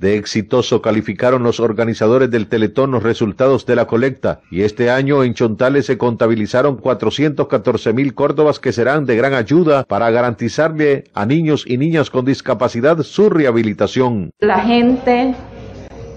De exitoso calificaron los organizadores del Teletón los resultados de la colecta y este año en Chontales se contabilizaron 414 mil córdobas que serán de gran ayuda para garantizarle a niños y niñas con discapacidad su rehabilitación. La gente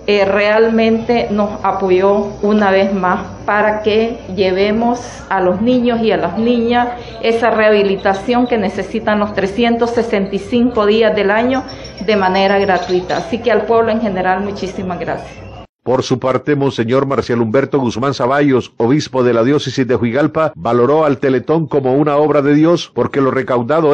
eh, realmente nos apoyó una vez más para que llevemos a los niños y a las niñas esa rehabilitación que necesitan los 365 días del año de manera gratuita. Así que al pueblo en general, muchísimas gracias. Por su parte, Monseñor Marcial Humberto Guzmán Zaballos, obispo de la diócesis de Huigalpa, valoró al Teletón como una obra de Dios porque lo recaudado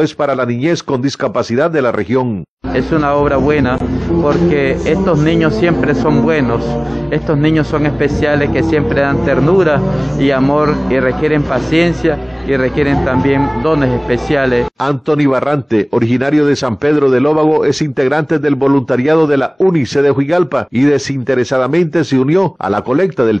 es para la niñez con discapacidad de la región. Es una obra buena porque estos niños siempre son buenos, estos niños son especiales que siempre dan ternura y amor y requieren paciencia y requieren también dones especiales. Anthony Barrante, originario de San Pedro del Óvago, es integrante del voluntariado de la UNICE de Huigalpa y desinteresadamente se unió a la colecta del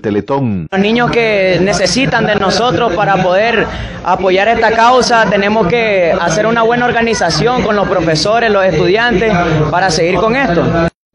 Teletón. Los niños que necesitan de nosotros para poder apoyar esta causa, tenemos que hacer una buena organización con los profesores, los estudiantes, para seguir con esto.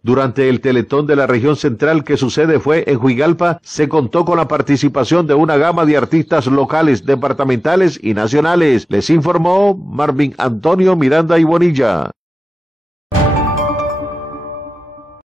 Durante el Teletón de la región central que sucede fue en Huigalpa, se contó con la participación de una gama de artistas locales, departamentales y nacionales. Les informó Marvin Antonio Miranda y Bonilla.